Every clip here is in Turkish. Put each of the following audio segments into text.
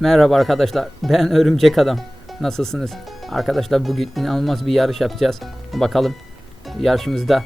Merhaba arkadaşlar. Ben Örümcek Adam. Nasılsınız? Arkadaşlar bugün inanılmaz bir yarış yapacağız. Bakalım yarışımızda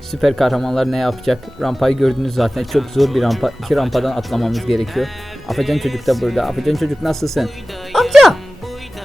süper kahramanlar ne yapacak? Rampayı gördünüz zaten. Çok zor bir rampa. İki rampadan atlamamız gerekiyor. Afacan çocuk da burada. Afacan çocuk nasılsın? Amca!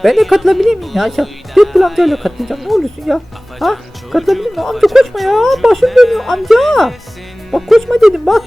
Ben de katılabilir miyim ya? ya Deadpool amcayla katılacağım. Ne olursun ya? Ha? Katılabilir miyim? Amca koşma ya. Başım dönüyor amca. Bak koşma dedim bak.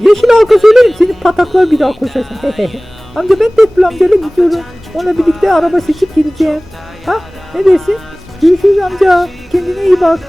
Yeşil halka söylerim seni pataklar bir daha koşarsın. Amca ben Deadpool amcayla gidiyorum. Onunla birlikte araba seçip gideceğim. Ha? Ne dersin? Görüşürüz amca. Kendine iyi bak.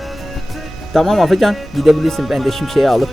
Tamam Afacan gidebilirsin. Ben de şimşeği alıp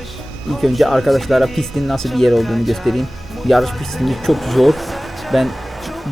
ilk önce arkadaşlara pistin nasıl bir yer olduğunu göstereyim. Yarış pistimiz çok zor. Ben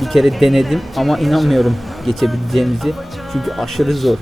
bir kere denedim ama inanmıyorum geçebileceğimizi. Çünkü aşırı zor.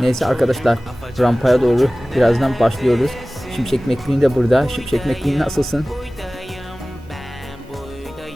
Neyse arkadaşlar rampaya doğru birazdan başlıyoruz. Şimşek McQueen de burada. Şimşek McQueen nasılsın?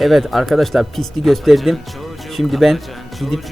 Evet arkadaşlar pisti gösterdim. Şimdi ben gidip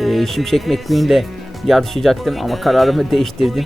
e, Şimşek McQueen ile yarışacaktım ama kararımı değiştirdim.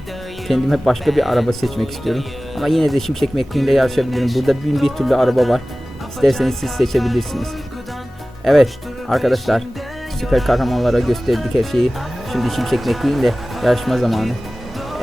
Kendime başka bir araba seçmek istiyorum. Ama yine de Şimşek McQueen ile yarışabilirim. Burada bin bir türlü araba var. İsterseniz siz seçebilirsiniz. Evet arkadaşlar süper kahramanlara gösterdik her şeyi. Şimdi Şimşek McQueen ile yarışma zamanı.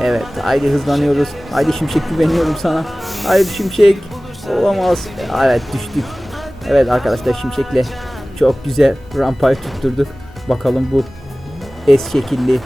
Evet haydi hızlanıyoruz. Haydi Şimşek güveniyorum sana. Haydi Şimşek. Olamaz. Evet düştük. Evet arkadaşlar Şimşek'le çok güzel rampayı tutturduk. Bakalım bu S şekilli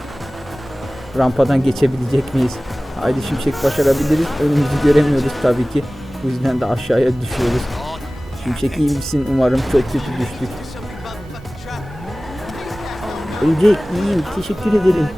rampadan geçebilecek miyiz? Haydi Şimşek başarabiliriz. Önümüzü göremiyoruz tabii ki. Bu yüzden de aşağıya düşüyoruz. Şimşek iyi misin? Umarım çok kötü düştük. Örümcek iyiyim. Teşekkür ederim.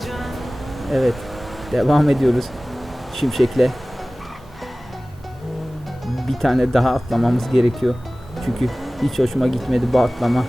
Evet. Devam ediyoruz. Şimşek'le. Bir tane daha atlamamız gerekiyor. Çünkü hiç hoşuma gitmedi bu atlama.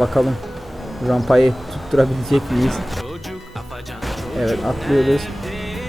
Bakalım rampayı tutturabilecek miyiz? Evet atlıyoruz.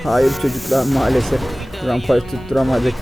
Hayır çocuklar maalesef rampayı tutturamadık.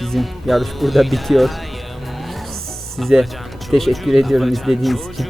Bizim yarış burada bitiyor. Size teşekkür ediyorum izlediğiniz için.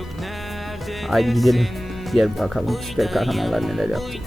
Haydi gidelim. Diğer bakalım süper kahramanlar neler yaptı.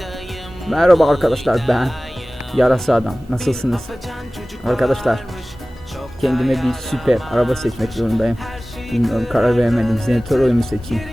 Merhaba arkadaşlar ben Yarası Adam. Nasılsınız? Arkadaşlar kendime bir süper araba seçmek zorundayım. Bilmiyorum karar veremedim. Zenitoro'yu mu seçeyim?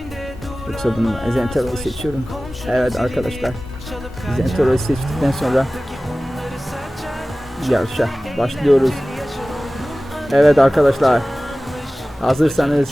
Yoksa bunu Zenitoro'yu seçiyorum. Evet arkadaşlar. Zenitoro'yu seçtikten sonra yarışa başlıyoruz. Evet arkadaşlar. Hazırsanız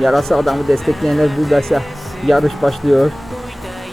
yarası adamı destekleyenler buradaysa yarış başlıyor.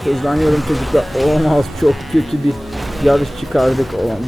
Hızlanıyorum çocuklar. Olamaz çok kötü bir yarış çıkardık.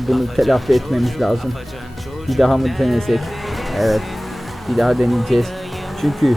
Bunu telafi etmemiz lazım. Bir daha mı denesek? Evet. Bir daha deneyeceğiz. Çünkü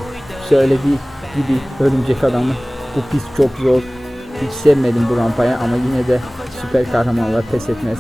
söylediği gibi örümcek adamı bu pist çok zor. Hiç sevmedim bu rampayı ama yine de süper kahramanlar pes etmez.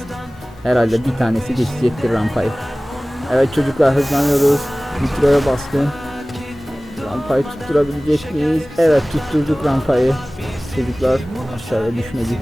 Herhalde bir tanesi geçecektir rampayı. Evet çocuklar hızlanıyoruz. Nitro'ya bastım. Rampayı tutturabilecek miyiz? Evet tutturduk rampayı. Çocuklar aşağıya düşmedik.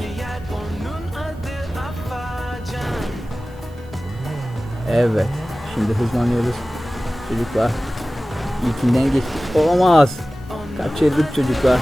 Evet. Şimdi hızlanıyoruz. Çocuklar. İlkinden geçtik. Olamaz. Kaçırdık çocuklar.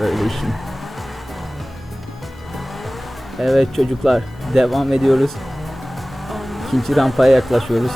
Böyle işin. Evet çocuklar. Devam ediyoruz. İkinci rampaya yaklaşıyoruz.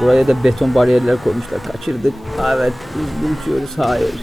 Buraya da beton bariyerler koymuşlar. Kaçırdık. Evet. Hızlı uçuyoruz. Hayır.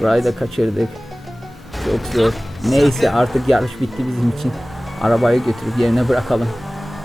Burayı da kaçırdık. Çok zor. Neyse artık yarış bitti bizim için. Arabayı götürüp yerine bırakalım.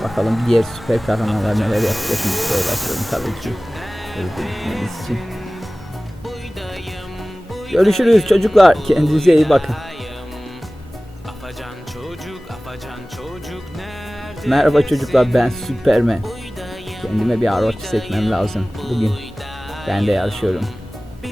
Bakalım diğer süper kahramanlar neler yapacak. Şimdi başlayalım tabii ki. Öldürmemiz için. Görüşürüz çocuklar. Kendinize iyi bakın. Merhaba çocuklar ben Süpermen. Kendime bir araba seçmem lazım. Bugün ben de yarışıyorum.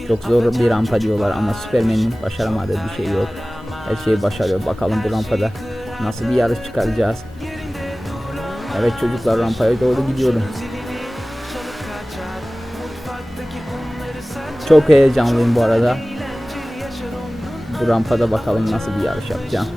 Çok zor bir rampa diyorlar ama Süpermen'in başaramadığı bir şey yok. Her şeyi başarıyor. Bakalım bu rampada nasıl bir yarış çıkaracağız. Evet çocuklar rampaya doğru gidiyorum. Çok heyecanlıyım bu arada. Bu rampada bakalım nasıl bir yarış yapacağım.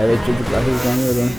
Evet çocuklar hızlanıyorum.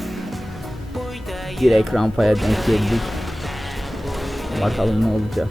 Direkt rampaya denk geldik. Bakalım ne olacak.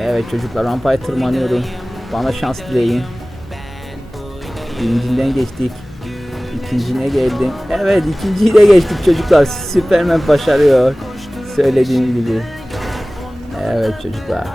Evet çocuklar rampaya tırmanıyorum. Bana şans dileyin. Birincinden geçtik. ikincine geldim. Evet ikinciyi de geçtik çocuklar. Süpermen başarıyor. Söylediğim gibi. Evet çocuklar.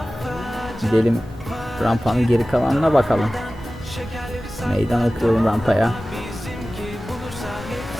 Gidelim rampanın geri kalanına bakalım. Meydan okuyorum rampaya.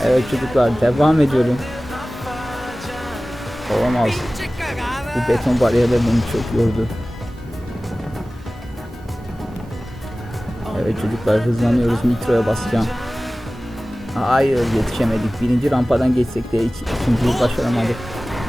Evet çocuklar devam ediyorum. Olamaz. Bu beton bariyerler beni çok yordu. Evet çocuklar hızlanıyoruz. Nitro'ya basacağım. Hayır yetişemedik. Birinci rampadan geçsek de iki, ikinciyi başaramadık.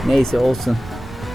Neyse olsun.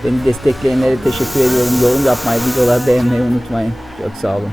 Beni destekleyenlere teşekkür ediyorum. Yorum yapmayı, videolar beğenmeyi unutmayın. Çok sağ olun.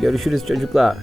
Görüşürüz çocuklar.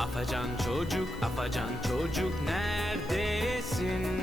Afacan çocuk, afacan çocuk neredesin?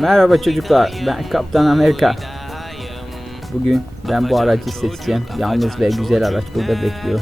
Merhaba çocuklar. Ben Kaptan Amerika. Bugün ben bu aracı seçeceğim. Yalnız ve güzel araç burada bekliyor.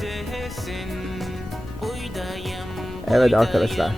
Evet arkadaşlar.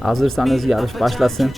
Hazırsanız yarış başlasın.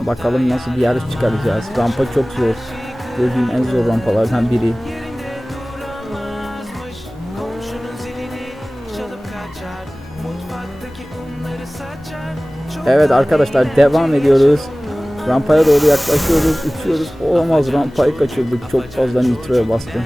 Bakalım nasıl bir yarış çıkaracağız. Rampa çok zor. Gördüğüm en zor rampalardan biri. Evet arkadaşlar devam ediyoruz. Rampaya doğru yaklaşıyoruz, uçuyoruz. Olamaz rampayı kaçırdık. Çok fazla nitroya bastım.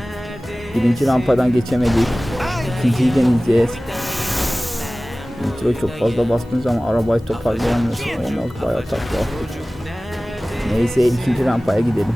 Birinci rampadan geçemedik. İkinciyi deneyeceğiz. Nitro çok fazla bastığın zaman arabayı toparlayamıyorsun. Olmaz bayağı takla. Neyse ikinci rampaya gidelim.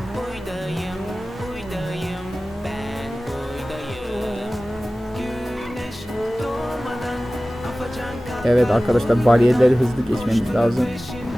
Evet arkadaşlar bariyerleri hızlı geçmemiz lazım.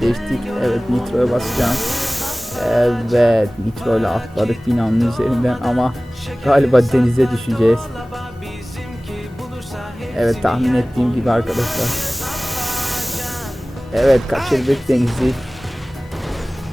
Geçtik. Evet nitroya basacağım. Evet nitro ile atladık binanın üzerinden ama galiba denize düşeceğiz. Evet tahmin ettiğim gibi arkadaşlar. Evet kaçırdık denizi.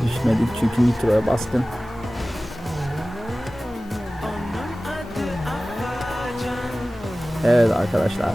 Düşmedik çünkü nitroya bastım. Evet arkadaşlar.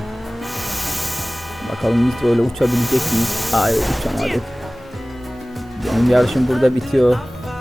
Bakalım nitro ile uçabilecek miyiz? Hayır uçamadık. Benim yarışım burada bitiyor.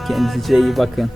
Kendinize iyi bakın.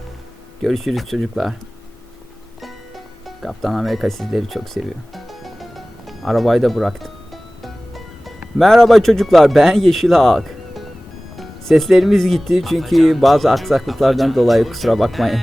Görüşürüz çocuklar. Kaptan Amerika sizleri çok seviyor. Arabayı da bıraktım. Merhaba çocuklar ben Yeşil Ağak. Seslerimiz gitti çünkü bazı aksaklıklardan dolayı kusura bakmayın.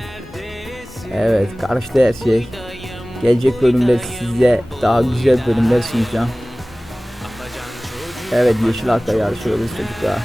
Evet karıştı her şey. Gelecek bölümler size daha güzel bölümler sunacağım. Evet Yeşil Ağak'la yarışıyoruz çocuklar.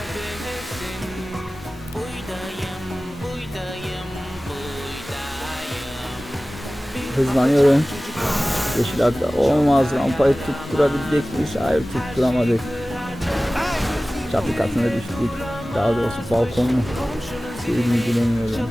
Hızlanıyorum. Yeşil Ağak'ta olmaz rampayı tutturabilecek miyiz? Hayır tutturamadık. Çatı katına düştük. Daha doğrusu balkon mu? Sevdiğini bilemiyorum.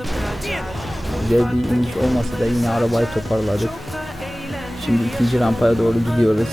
Güzel bir iniş olmasa da yine arabayı toparladık. Şimdi ikinci rampaya doğru gidiyoruz.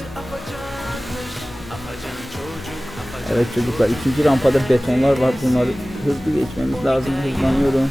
Evet çocuklar ikinci rampada betonlar var. Bunları hızlı geçmemiz lazım. Hızlanıyorum.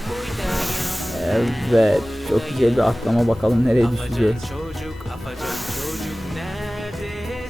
Evet çok güzel bir atlama bakalım nereye düşeceğiz.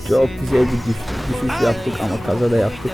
Çok güzel bir düş, düşüş yaptık ama kaza da yaptık.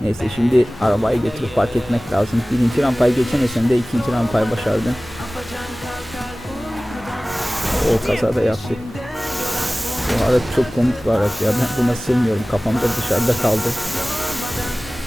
Neyse şimdi arabayı getirip park etmek lazım. Birinci rampayı geçemesem de ikinci rampayı başardım. O kaza da yaptık. Bu araç çok komik bir araç ya. Ben buna sığmıyorum. Kafamda dışarıda kaldı.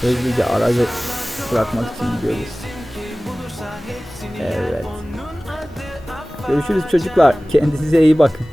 Hızlıca aracı bırakmak için gidiyoruz. Evet. Görüşürüz çocuklar. Kendinize iyi bakın.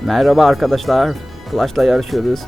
Merhaba arkadaşlar. Flash'la yarışıyoruz.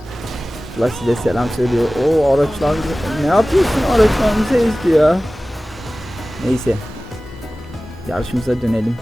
Flash size selam söylüyor. O araçlar ne yapıyorsun araçlarımızı ezdi ya. Neyse. Yarışımıza dönelim.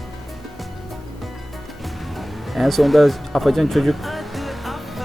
En sonunda Apacan çocuk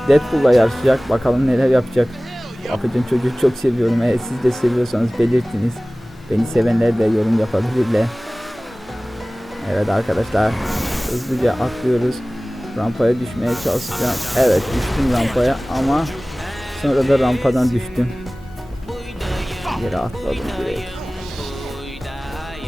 Deadpool'la yarışacak. Bakalım neler yapacak. Apacan çocuğu çok seviyorum. Eğer siz de seviyorsanız belirtiniz. Beni sevenler de yorum yapabilirler. Evet arkadaşlar. Hızlıca atlıyoruz. Rampaya düşmeye çalışacağım. Evet düştüm rampaya ama sonra da rampadan düştüm. Yere atladım direkt.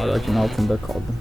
Aracın altında kaldım.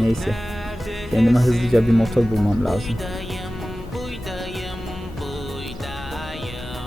Neyse. Kendime hızlıca bir motor bulmam lazım.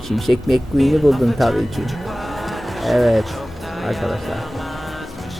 Şimşek McQueen'i buldum tabii ki. Evet arkadaşlar.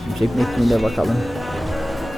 Şimşek McQueen'e bakalım.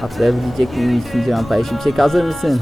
Atlayabilecek miyim ikinci rampaya? Şimşek hazır mısın?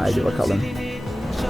Haydi bakalım.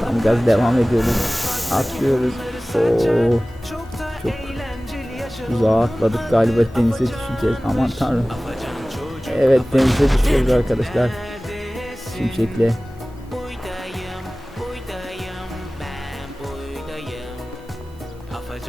Tam gaz devam ediyoruz. Atlıyoruz. Oo, Çok uzağa atladık galiba denize düşeceğiz. Aman tanrım. Evet denize düşüyoruz arkadaşlar. Şimşekle.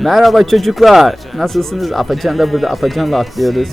Merhaba çocuklar. Nasılsınız? Apacan da burada. Apacan'la atlıyoruz.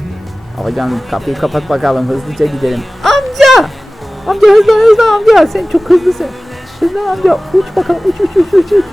Apacan kapıyı kapat bakalım. Hızlıca gidelim. Amca! Amca hızlı hızlı amca. Sen çok hızlısın. Hızlı amca. Uç bakalım. Uç uç uç uç. uç.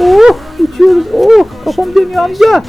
Oh uçuyoruz. Oh kafam dönüyor amca.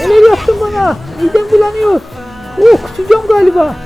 Neler yaptın bana? Midem bulanıyor. Oh kusacağım galiba.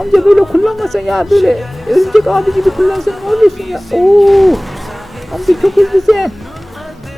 Amca böyle kullanmasan ya böyle örümcek abi gibi kullansan ne oluyorsun ya? Oo. Amca çok hızlısın.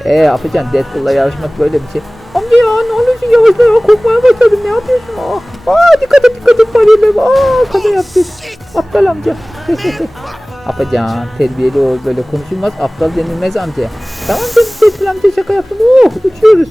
Eee yapacaksın Deadpool'la yarışmak böyle bir şey. Amca ya ne oluyorsun yavaşla ya korkmaya başladım ne yapıyorsun? Aa, aa dikkat et dikkat et bariyerler. Aa kaza yaptık. Aptal amca. Apacan terbiyeli ol böyle konuşulmaz aptal denilmez amca. Tamam Deadpool amca şaka yaptım. Oh uçuyoruz.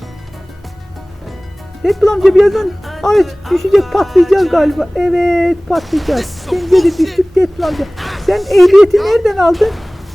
Deadpool amca birazdan ağaç düşecek patlayacağız galiba. Evet patlayacağız. Denize de düştük Deadpool amca. Sen ehliyeti nereden aldın?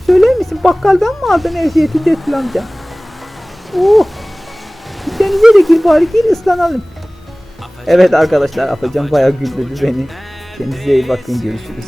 Söyler misin bakkaldan mı aldın ehliyeti Deadpool amca? Oh! Denize de gir bari gir ıslanalım. Evet arkadaşlar Apacan bayağı güldürdü beni. Kendinize iyi bakın görüşürüz.